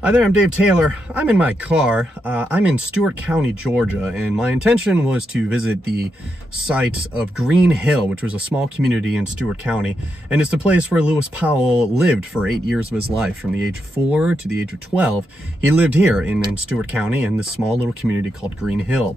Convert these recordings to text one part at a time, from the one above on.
Hi there, I'm Dave Taylor. I'm in my car. Uh, I'm in Stewart County, Georgia, and my intention was to visit the site of Green Hill, which was a small community in Stewart County, and it's the place where Lewis Powell lived for eight years of his life, from the age of four to the age of 12. He lived here in, in Stewart County in this small little community called Green Hill.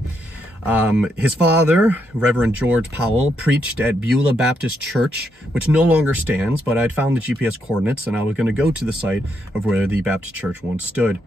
Um, his father, Reverend George Powell, preached at Beulah Baptist Church, which no longer stands, but I'd found the GPS coordinates and I was going to go to the site of where the Baptist church once stood.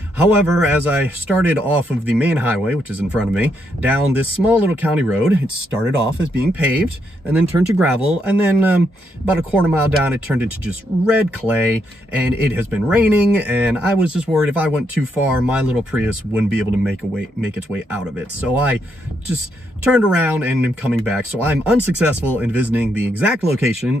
However, as I started off of the main highway, which is in front of me, down this small little county road, it started off as being paved and then turned to gravel. And then um, about a quarter mile down, it turned into just red clay and it has been raining. And I was just worried if I went too far, my little Prius wouldn't be able to make a way, make its way out of it. So I just turned around and am coming back. So I'm unsuccessful in visiting the exact location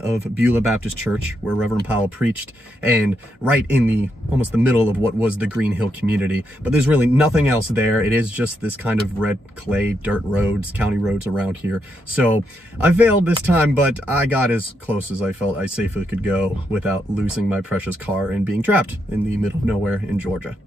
of Beulah Baptist Church where Reverend Powell preached and right in the almost the middle of what was the Green Hill community. But there's really nothing else there. It is just this kind of red clay dirt roads, county roads around here. So I failed this time, but I got as close as I felt I safely could go without losing my precious car and being trapped in the middle of nowhere in Georgia.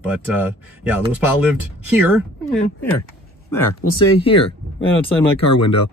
But uh, yeah, Lewis Powell lived here, yeah, here, there, we'll say here, right outside my car window,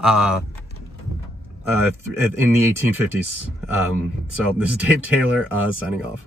uh, uh, in the 1850s. Um, so this is Dave Taylor, uh, signing off.